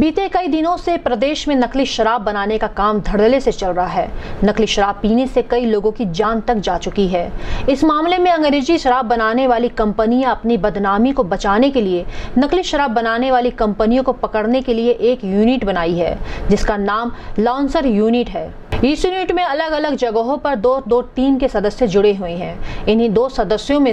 बीते कई दिनों से प्रदेश में नकली शराब बनाने का काम धड़ले से चल रहा है। नकली शराब पीने से कई लोगों की जान तक जा चुकी है। इस मामले में अंग्रेज़ी शराब बनाने वाली कंपनियाँ अपनी बदनामी को बचाने के लिए, नकली शराब बनाने वाली कंपनियों को पकड़ने के लिए एक यूनिट बनाई है, जिसका नाम लॉन्सर यूनिट है। इस यूनिट में अलग अलग जगहों पर दो दो टीम के सदस्य जुड़े हुए हैं। इन्हीं दो सदस्यों में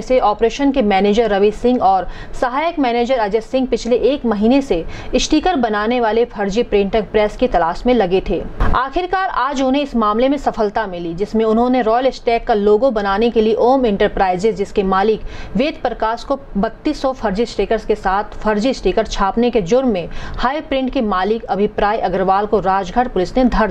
से ऑपरेशन के मैनेजर रवि सिंह और सहायक मैनेजर अजय सिंह पिछले एक महीने से स्टिकर बनाने वाले फर्जी प्रिंटर प्रेस की तलाश में लगे थे। आखिरकार आज उन्हें इस मामले में सफलता मिली, जिसमें उन्होंने रॉयल स्टैक का लोगो बनाने के लिए ओम इंटरप्राइजेज जिसके मालिक वेद प्रकाश को बत्तीस फर्जी स्टिकर के साथ फर्जी स्टिकर छापने के जुर्म में हाई प्रिंट के मालिक अभिप्राय अग्रवाल को राजघाट पुलिस ने धर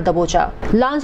दबोचा।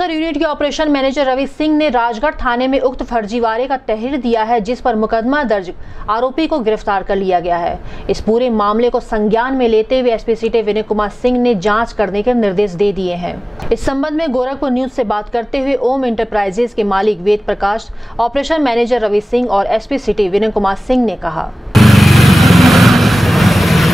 लांसर यूनिट के ऑपरेशन मैनेजर रवि सिंह ने राजगढ़ थाने में उक्त फर्जीवाड़े का तहरीर दिया है, जिस पर मुकदमा दर्ज आरोपी को गिरफ़्तार कर लिया गया है। इस पूरे मामले को संज्ञान में लेते हुए एसपी सिटी विनय कुमार सिंह ने जाँच करने के निर्देश दे दिए हैं। इस संबंध में गोरखपुर न्यूज़ से बात करते हुए ओम इंटरप्राइजेज के मालिक वेद प्रकाश, ऑपरेशन मैनेजर रवि सिंह और एसपी सिटी विनय कुमार सिंह ने कहा।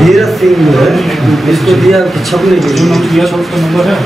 धीरज सिंह जो है, इसको दिया कि छपने के जो नंबर दिया था उसका नंबर है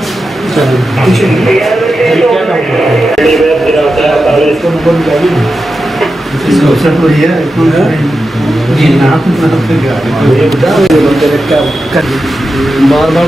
बार बार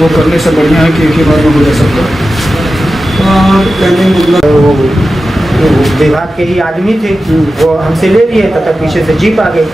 वो करने से बढ़िया है कि एक ही बार में हो जा सकता विभाग के ही आदमी थे, वो हमसे ले लिए तथा पीछे से जीप आ गई।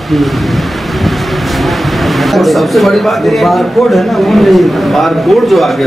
और सबसे बड़ी बात ये बार कोड है ना वो नहीं। बार कोड जो आगे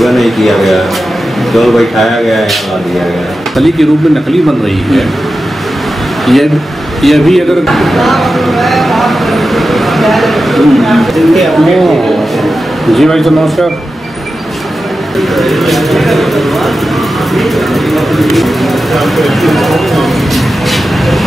गया नहीं किया गया। केवल बैठाया गया है दिया गया नकली के रूप में नकली बन रही है। ये ये भी अगर जी भाई साहब नमस्कार।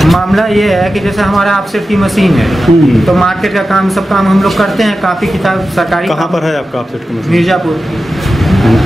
मामला ये है कि जैसे हमारा आप सेफ्टी मशीन है तो मार्केट का काम सब काम हम लोग करते हैं काफ़ी किताब सरकारी कहाँ पर है आपका आपसेट की मशीन? मिर्जापुर।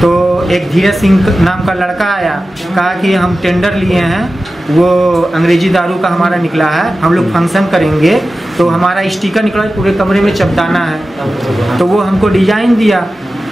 तो एक धीरज सिंह नाम का लड़का आया कहा कि हम टेंडर लिए हैं वो अंग्रेज़ी दारू का हमारा निकला है हम लोग फ़ंक्शन करेंगे तो हमारा स्टिकर निकला पूरे कमरे में चपटाना है। तो वो हमको डिज़ाइन दिया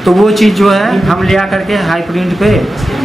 तो वो चीज़ जो है हम ले आ करके हाई प्रिंट पे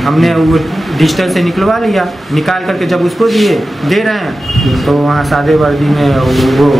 हमने वो डिजिटल से निकलवा लिया। निकाल करके जब उसको दिए दे रहे हैं तो वहाँ सादे वर्दी में वो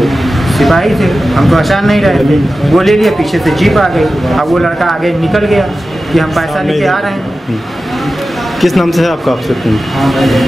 सिपाही थे। हम तो आसान नहीं रहे थे। वो ले लिया पीछे से जीप आ गई। अब वो लड़का आगे निकल गया कि हम पैसा लेके आ रहे हैं। किस नाम से है आपका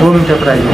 होम इंटरप्राइज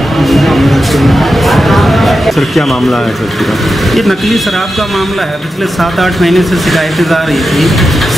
सर क्या मामला है सर पूरा ये नकली शराब का मामला है। पिछले सात आठ महीने से शिकायतें जा रही थी।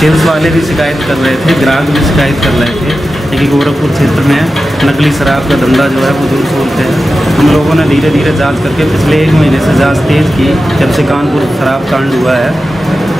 सेल्स वाले भी शिकायत कर रहे थे ग्राहक भी शिकायत कर रहे थे कि गोरखपुर क्षेत्र में नकली शराब का धंधा जो है वो दूर खोलते हैं। हम लोगों ने धीरे धीरे जाँच करके पिछले एक महीने से जाँच तेज की जब से कानपुर शराब कांड हुआ है।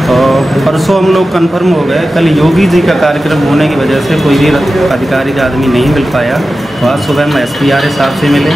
और परसों हम लोग कन्फर्म हो गए। कल योगी जी का कार्यक्रम होने की वजह से कोई भी अधिकारिक आदमी नहीं मिल पाया। तो आज सुबह हम एस पी आर साहब से मिले।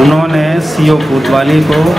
उन्होंने सी ओ कोतवाली को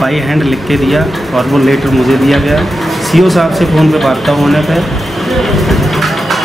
बाई हैंड लिख के दिया और वो लेटर मुझे दिया गया। सी साहब से फ़ोन पे वार्ता होने पे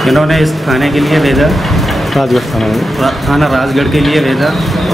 इन्होंने इस थाने के लिए भेजा। राजगढ़ थाना रा- थाना राजगढ़ के लिए भेजा।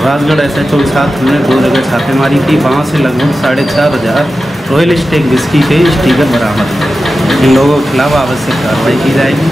राजगढ़ एस एच ओ के साथ हमने दो जगह छापेमारी की। वहाँ से लगभग साढ़े चार हज़ार रॉयल स्टेक विस्की के स्टिकर बरामद। हुए इन लोगों के खिलाफ आवश्यक कार्रवाई की जाएगी।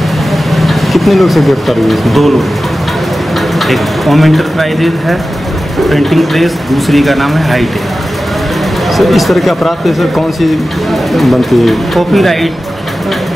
कितने लोग से गिरफ़्तार हुए दो लोग। एक होम इंटरप्राइजेज है प्रिंटिंग प्रेस दूसरी का नाम है हाईटेक सर इस तरह के अपराध पे सर कौन सी बनती है? कॉपी राइट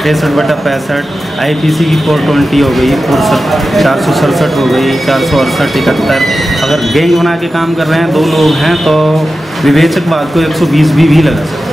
तिरसठ बटा पैंसठ आई पी सी की फोर ट्वेंटी हो गई फोर चार सौ सड़सठ हो गई चार सौ अड़सठ इकहत्तर। अगर गैंग बना के काम कर रहे हैं दो लोग हैं तो विवेचक बाद को 120 भी, भी लगा सकते है।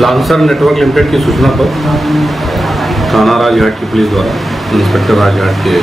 लांसर नेटवर्क लिमिटेड की सूचना पर थाना राजघाट की पुलिस द्वारा इंस्पेक्टर राजघाट के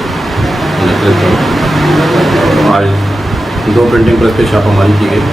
नेतृत्व में आज दो प्रिंटिंग प्रेस पे छापामारी की गई।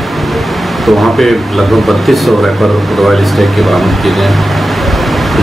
तो वहाँ पे लगभग बत्तीस सौ रैपर रॉयल स्टेक के बरामद किए गए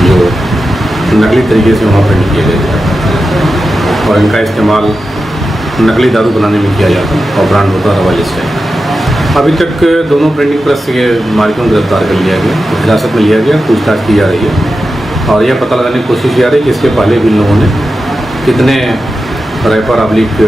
जो नकली तरीके से वहाँ प्रिंट किए गए और इनका इस्तेमाल नकली दारू बनाने में किया जाता है और ब्रांड होता है रॉयल स्टेक अभी तक दोनों प्रिंटिंग प्रेस के मालिकों को गिरफ़्तार कर लिया गया, हिरासत में लिया गया, पूछताछ की जा रही है। और यह पता लगाने की कोशिश की जा रही है कि इसके पहले भी लोगों ने कितने रैपर अब्लिक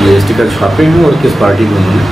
ये स्टिकर छापे हैं और किस पार्टी को उन्होंने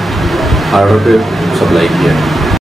आर्डर पे सप्लाई किया है।